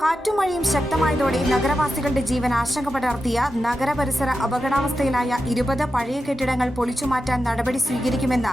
കാറ്റുമഴയും ശക്തമായതോടെ നഗരവാസികളുടെ ജീവൻ ആശങ്ക പടർത്തിയ നഗരപരിസര അപകടാവസ്ഥയിലായ ഇരുപത് പഴയ കെട്ടിടങ്ങൾ പൊളിച്ചുമാറ്റാൻ നടപടി സ്വീകരിക്കുമെന്ന്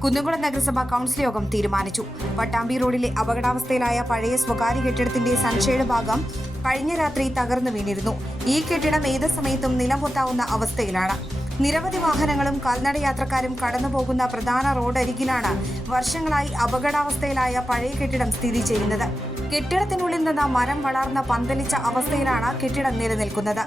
കുന്നുകുളം നഗരസഭാ കൗൺസിൽ യോഗം തീരുമാനിച്ചു. പട്ടാമ്പി റോഡിലെ അപകടാവസ്ഥയിലായ പഴയ സ്വകാര്യ കെട്ടിടത്തിന്റെ സൺഷെയ്ഡ് ഭാഗം കഴിഞ്ഞ രാത്രി തകർന്നു വീണിരുന്നു. ഈ കെട്ടിടം ഏത് സമയത്തും നിലംപൊത്താവുന്ന അവസ്ഥയിലാണ്. നിരവധി വാഹനങ്ങളും കാൽനട യാത്രക്കാരും കടന്നുപോകുന്ന പ്രധാന റോഡരികിലാണ് വർഷങ്ങളായി അപകടാവസ്ഥയിലായ പഴയ കെട്ടിടം സ്ഥിതി ചെയ്യുന്നത്. കെട്ടിടത്തിനുള്ളിൽ നിന്ന് മരം വളർന്ന പന്തലിച്ച അവസ്ഥയിലാണ് കെട്ടിടം നിലനിൽക്കുന്നത്.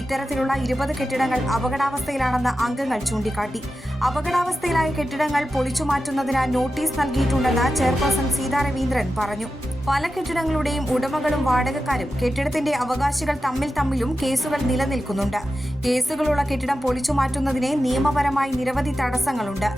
ഇത്തരത്തിലുള്ള ഇരുപത് കെട്ടിടങ്ങൾ അപകടാവസ്ഥയിലാണെന്ന് അംഗങ്ങൾ ചൂണ്ടിക്കാട്ടി. അപകടാവസ്ഥയിലായ കെട്ടിടങ്ങൾ പൊളിച്ചു മാറ്റുന്നതിന് നോട്ടീസ് നൽകിയിട്ടുണ്ടെന്ന് ചെയർപേഴ്സൺ സീതാ രവീന്ദ്രൻ പറഞ്ഞു. പല കെട്ടിടങ്ങളുടെയും ഉടമകളും വാടകക്കാരും കെട്ടിടത്തിന്റെ അവകാശികൾ തമ്മിൽ തമ്മിലും കേസുകൾ നിലനിൽക്കുന്നുണ്ട്. കേസുകളുള്ള കെട്ടിടം പൊളിച്ചു മാറ്റുന്നതിനെ നിയമപരമായി നിരവധി തടസ്സങ്ങളുണ്ട്.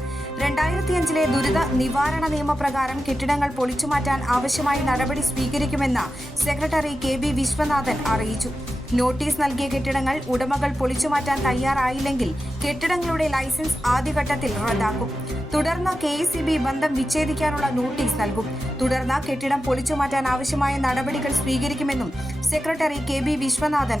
രണ്ടായിരത്തി അഞ്ചിലെ ദുരിത നിവാരണ നിയമപ്രകാരം കെട്ടിടങ്ങൾ പൊളിച്ചു മാറ്റാൻ ആവശ്യമായ നടപടി സ്വീകരിക്കുമെന്ന് സെക്രട്ടറി കെ ബി വിശ്വനാഥൻ അറിയിച്ചു. നോട്ടീസ് നൽകിയ കെട്ടിടങ്ങൾ ഉടമകൾ പൊളിച്ചുമാറ്റാൻ തയ്യാറായില്ലെങ്കിൽ കെട്ടിടങ്ങളുടെ ലൈസൻസ് ആദ്യഘട്ടത്തിൽ റദ്ദാക്കും. തുടർന്ന് കെ ബന്ധം വിച്ഛേദിക്കാനുള്ള നോട്ടീസ് നൽകും. തുടർന്ന് കെട്ടിടം പൊളിച്ചുമാറ്റാൻ ആവശ്യമായ നടപടികൾ സ്വീകരിക്കുമെന്നും സെക്രട്ടറി കെ ബി വിശ്വനാഥൻ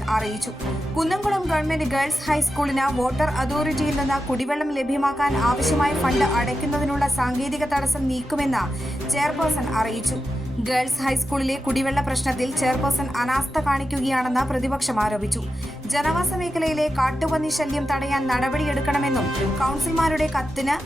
അറിയിച്ചു. കുന്നംകുളം ഗവൺമെന്റ് ഗേൾസ് ഹൈസ്കൂളിന് വാട്ടർ അതോറിറ്റിയിൽ നിന്ന് കുടിവെള്ളം ലഭ്യമാക്കാൻ ആവശ്യമായ ഫണ്ട് അടയ്ക്കുന്നതിനുള്ള സാങ്കേതിക തടസ്സം നീക്കുമെന്ന് ചെയർപേഴ്സൺ അറിയിച്ചു. ഗേൾസ് ഹൈസ്കൂളിലെ കുടിവെള്ള പ്രശ്നത്തിൽ ചെയർപേഴ്സൺ അനാസ്ഥ കാണിക്കുകയാണെന്ന് പ്രതിപക്ഷം ആരോപിച്ചു. ജനവാസ മേഖലയിലെ കാട്ടുപന്നി ശല്യം തടയാൻ നടപടിയെടുക്കണമെന്നും കൗൺസിൽമാരുടെ കത്തിന്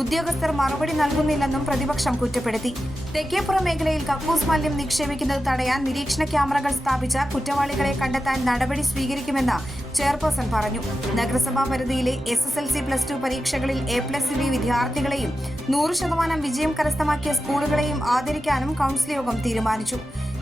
ഉദ്യോഗസ്ഥർ മറുപടി നൽകുന്നില്ലെന്നും പ്രതിപക്ഷം കുറ്റപ്പെടുത്തി. തെക്കേപ്പുറം മേഖലയിൽ കക്കൂസ് മാലിന്യം നിക്ഷേപിക്കുന്നത് തടയാൻ നിരീക്ഷണ ക്യാമറകൾ സ്ഥാപിച്ച കുറ്റവാളികളെ കണ്ടെത്താൻ നടപടി സ്വീകരിക്കുമെന്ന് ചെയർപേഴ്സൺ പറഞ്ഞു. നഗരസഭാ പരിധിയിലെ S S L C plus two പരീക്ഷകളിൽ എ പ്ലസ് ബി വിദ്യാർത്ഥികളെയും നൂറ് ശതമാനം വിജയം കരസ്ഥമാക്കിയ സ്കൂളുകളെയും ആദരിക്കാനും കൗൺസിൽ യോഗം തീരുമാനിച്ചു.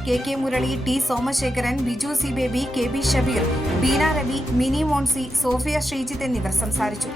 K K Murali T Somasekharan Biju C Baby K B Shabeer Beena Ravi Mini Moncy Sophia Sreejith എന്നിവർ സംസാരിച്ചു.